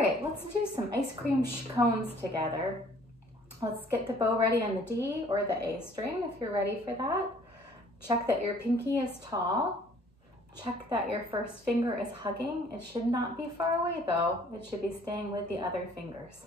right, let's do some ice cream cones together. Let's get the bow ready on the D or the A string if you're ready for that. Check that your pinky is tall. Check that your first finger is hugging. It should not be far away though. It should be staying with the other fingers.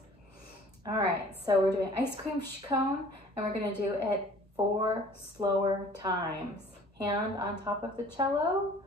All right, so we're doing ice cream cone and we're gonna do it four slower times. Hand on top of the cello.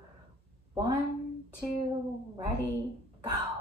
One, two, ready, go.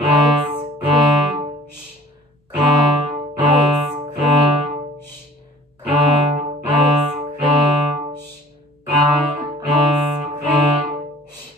Ice cream, shh, cone, ice cream, shh, cone, ice cream, shh, cone, ice cream, shh,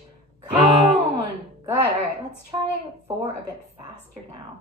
cone. Good, all right, let's try four a bit faster now.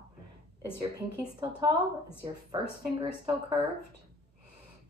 Is your pinky still tall? Is your first finger still curved?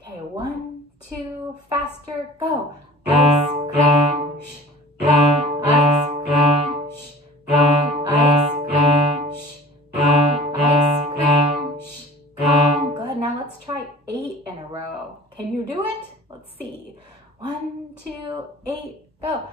Okay, one, two, faster, go. Ice cream, shh, cone, Good, now let's try eight in a row. Can you do it? Let's see. One, two, eight, go.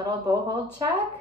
Little bow hold check.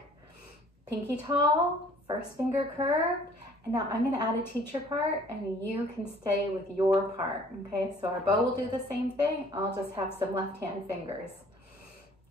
Pinky tall, first finger curved. And now I'm gonna add a teacher part and you can stay with your part, okay? So our bow will do the same thing. I'll just have some left hand fingers.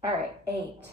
All right, eight,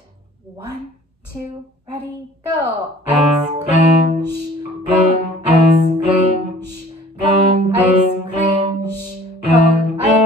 one, two, ready, go. Ice cream, shh, cone, ice cream, shh, cone, ice cream, shh, cone, ice cream,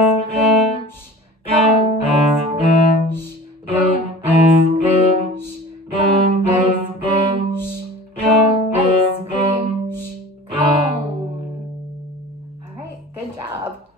job.